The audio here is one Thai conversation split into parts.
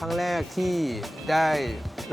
ครั้งแรกที่ได้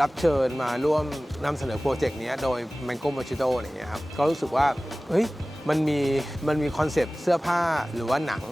รับเชิญมาร่วมนำเสนอโปรเจกต์นี้โดย Mango Mojito อะไรเงี้ยครับ ก็รู้สึกว่า เฮ้ย มันมี มันมีคอนเซปต์เสื้อผ้าหรือว่าหนัง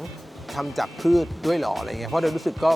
ทำจากพืชด้วยหรออะไรเงี้ย เพราะเรารู้สึกก็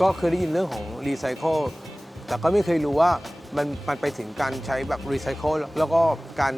ก็เคยได้ยินเรื่องของรีไซเคิล แต่ก็ไม่เคยรู้ว่ามัน มันไปถึงการใช้แบบรีไซเคิลแล้วก็การ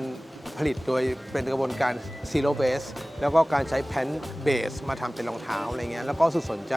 ผลิตโดยเป็นกระบวนการ zero base แล้วก็การใช้แพนเบสมาทำเป็นรองเท้าอะไรเงี้ยแล้วก็สุดสนใจ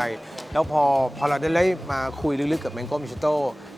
แล้วพอพอเราได้มาคุยลึกๆกับ Mango m i c h i t o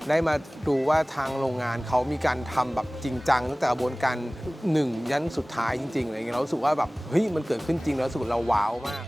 ได้มาดูว่าทางโรงงานเขามีการทำแบบจริงจังตั้งแต่กระบวนการหนึ่งยันสุดท้ายจริงๆอะไรเงี้ยเรารู้สึกว่าแบบเฮ้ยมันเกิดขึ้นจริงแล้วรู้สึกเราว้าวมาก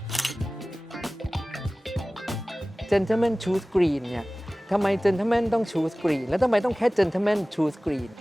Gentleman Choose Green เนี่ยทำไม Gentleman ต้อง Choose Green แล้วทำไมต้องแค่ Gentleman Choose Green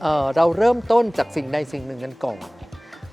เเราเริ่มต้นจากสิ่งใดสิ่งหนึ่งกันก่อน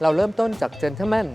เราเริ่มต้นจาก Gentleman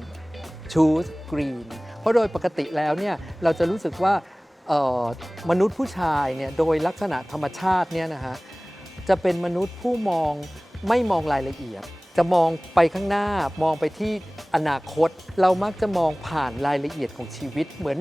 Choose Green เพราะโดยปกติแล้วเนี่ยเราจะรู้สึกว่ามนุษย์ผู้ชายเนี่ยโดยลักษณะธรรมชาติเนี่ยนะฮะจะเป็นมนุษย์ผู้มองไม่มองรายละเอียด จะมองไปข้างหน้ามองไปที่อนาคต เรามักจะมองผ่านรายละเอียดของชีวิต เหมือน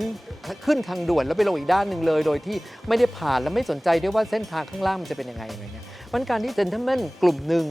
ขึ้นทางด่วนแล้วไปลงอีกด้านหนึ่งเลย โดยที่ไม่ได้ผ่านและไม่สนใจด้วยว่าเส้นทางข้างล่างมันจะเป็นยังไงอะไรเงี้ย มันการที่เจนเท l แมนกลุ่มหนึ่ง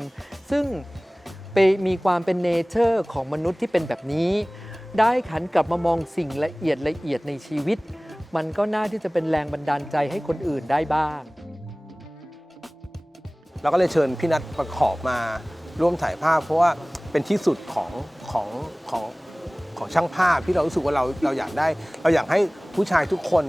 ซึ่งไปมีความเป็นเนเจอร์ของมนุษย์ที่เป็นแบบนี้ ได้ขันกลับมามองสิ่งละเอียดละเอียดในชีวิต มันก็น่าที่จะเป็นแรงบันดาลใจให้คนอื่นได้บ้าง เราก็เลยเชิญพี่นัทประขอบมาร่วมถ่ายภาพ เพราะว่าเป็นที่สุดของของของของช่างภาพที่เรารู้สึกว่าเราเราอยากได้ เราอยากให้ผู้ชายทุกคน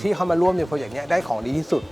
ที่เข้ามาร่วมในโปรเจกต์เนี้ยได้ของดีที่สุด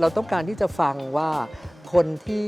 เราต้องการที่จะฟังว่า คนที่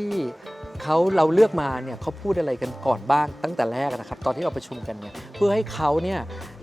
เขาเราเลือกมาเนี่ยเขาพูดอะไรกันก่อนบ้างตั้งแต่แรกนะครับ ตอนที่เราประชุมกันเนี่ยเพื่อให้เขาเนี่ย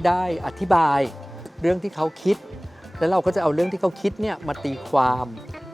ได้อธิบายเรื่องที่เขาคิด แล้วเราก็จะเอาเรื่องที่เขาคิดเนี่ยมาตีความ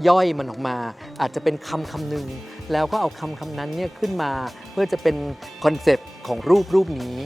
ย่อยมันออกมา อาจจะเป็นคำคำหนึ่งแล้วก็เอาคำคำนั้นเนี่ยขึ้นมาเพื่อจะเป็นคอนเซปต์ของรูปรูปนี้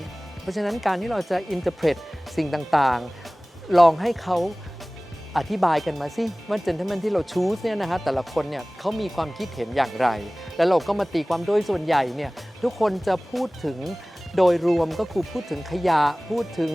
เพราะฉะนั้นการที่เราจะอินเตอร์เพรตสิ่งต่างๆ ลองให้เขา อธิบายกันมาสิว่าเจนท l e แมนที่เราชูสเนี่ยนะฮะแต่ละคนเนี่ยเขามีความคิดเห็นอย่างไร แล้วเราก็มาตีความโดยส่วนใหญ่เนี่ยทุกคนจะพูดถึงโดยรวมก็คือพูดถึงขยะพูดถึง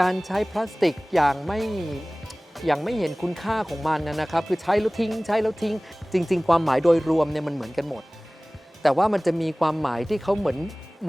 การใช้พลาสติกอย่างไม่อย่างไม่เห็นคุณค่าของมันนะครับ คือใช้แล้วทิ้ง ใช้แล้วทิ้ง จริง ๆ ความหมายโดยรวมเนี่ยมันเหมือนกันหมด แต่ว่ามันจะมีความหมายที่เขาเหมือน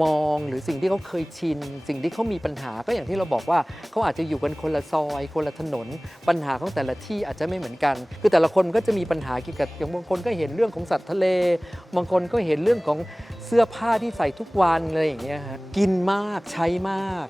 มองหรือสิ่งที่เขาเคยชิน สิ่งที่เขามีปัญหาก็อย่างที่เราบอกว่าเขาอาจจะอยู่กันคนละซอย คนละถนน ปัญหาของแต่ละที่อาจจะไม่เหมือนกัน คือแต่ละคนก็จะมีปัญหาเกี่ยวกับอย่างบางคนก็เห็นเรื่องของสัตว์ทะเล บางคนก็เห็นเรื่องของเสื้อผ้าที่ใส่ทุกวันอะไรอย่างเงี้ยฮะกินมากใช้มาก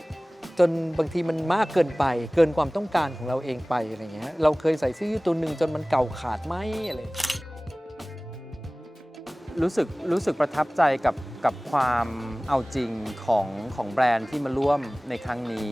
จนบางทีมันมากเกินไป เกินความต้องการของเราเองไปอะไรเงี้ยเราเคยใส่เสื้อยืดตัวหนึ่งจนมันเก่าขาดไหมอะไร รู้สึกรู้สึกประทับใจกับกับความเอาจริงของของแบรนด์ที่มาร่วมในครั้งนี้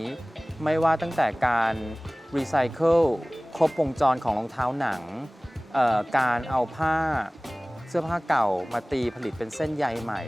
ไม่ว่าตั้งแต่การรีไซเคิลครบวงจรของรองเท้าหนัง การเอาผ้าเสื้อผ้าเก่ามาตีผลิตเป็นเส้นใยใหม่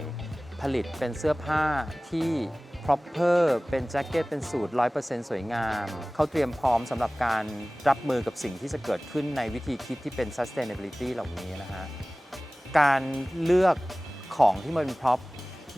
ผลิตเป็นเสื้อผ้าที่ proper เป็นแจ็คเก็ตเป็นสูตร 100%สวยงาม เขาเตรียมพร้อมสำหรับการรับมือกับสิ่งที่จะเกิดขึ้นในวิธีคิดที่เป็น sustainability เหล่านี้นะฮะ การเลือกของที่มันเป็นพร็อพ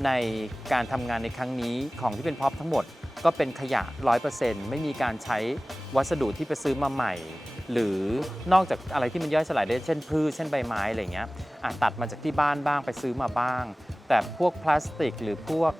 ในการทำงานในครั้งนี้ของที่เป็นพร็อพทั้งหมดก็เป็นขยะ 100%ไม่มีการใช้วัสดุที่ไปซื้อมาใหม่ หรือนอกจากอะไรที่มันย่อยสลายได้เช่นพืชเช่นใบไม้อะไรเงี้ยอะตัดมาจากที่บ้านบ้างไปซื้อมาบ้าง แต่พวกพลาสติก หรือพวก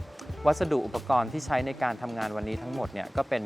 วัสดุอุปกรณ์ที่ใช้ในการทำงานวันนี้ทั้งหมดเนี่ยก็เป็น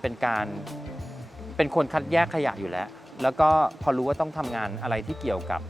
เป็นการเป็นคนคัดแยกขยะอยู่แล้ว แล้วก็พอรู้ว่าต้องทำงานอะไรที่เกี่ยวกับ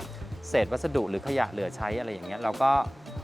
เศษวัสดุหรือขยะเหลือใช้อะไรอย่างเงี้ยเราก็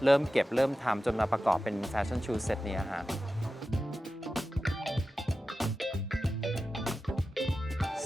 เริ่มเก็บเริ่มทำจนมาประกอบเป็นแฟชั่นชูเซตนี้ยฮะ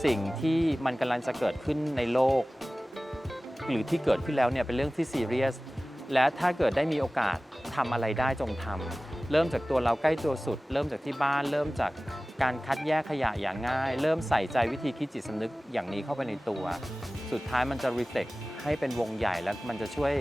สิ่งที่มันกำลังจะเกิดขึ้นในโลก หรือที่เกิดขึ้นแล้วเนี่ยเป็นเรื่องที่ซีเรียสและถ้าเกิดได้มีโอกาสทำอะไรได้จงทำเริ่มจากตัวเราใกล้ตัวสุด เริ่มจากที่บ้าน เริ่มจากการคัดแยกขยะอย่างง่าย เริ่มใส่ใจวิธีคิดจิตสำนึกอย่างนี้เข้าไปในตัว สุดท้ายมันจะ reflect ให้เป็นวงใหญ่แล้วมันจะช่วย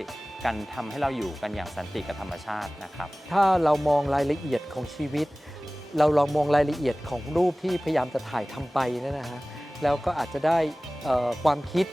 กันทำให้เราอยู่กันอย่างสันติกับธรรมชาตินะครับ ถ้าเรามองรายละเอียดของชีวิต เราลองมองรายละเอียดของรูปที่พยายามจะถ่ายทำไปเนยนะฮะแล้วก็อาจจะได้เอ่อความคิด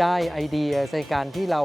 ได้ไอเดียในการที่เรา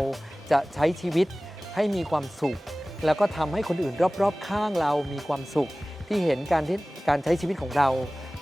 จะใช้ชีวิตให้มีความสุข แล้วก็ทำให้คนอื่นรอบๆ ข้างเรามีความสุข ที่เห็นการที่การใช้ชีวิตของเรา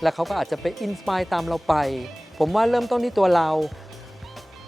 แล้วเขาก็อาจจะไปอินสปายตามเราไป ผมว่าเริ่มต้นที่ตัวเรา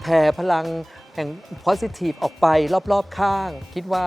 แผ่พลัง แห่ง positive ออกไปรอบๆข้าง คิดว่า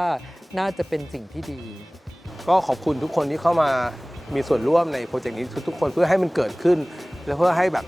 น่าจะเป็นสิ่งที่ดี ก็ขอบคุณทุกคนที่เข้ามามีส่วนร่วมในโปรเจกต์นี้ทุกๆคนเพื่อให้มันเกิดขึ้น และเพื่อให้แบบ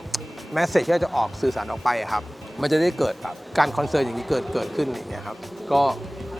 แมสเซจที่เราจะออกสื่อสารออกไปครับ มันจะได้เกิดแบบการคอนเซิร์นอย่างนี้เกิดเกิดขึ้นอย่างเงี้ยครับ ก็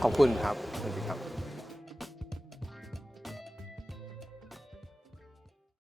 ขอบคุณครับสวัสดีครับ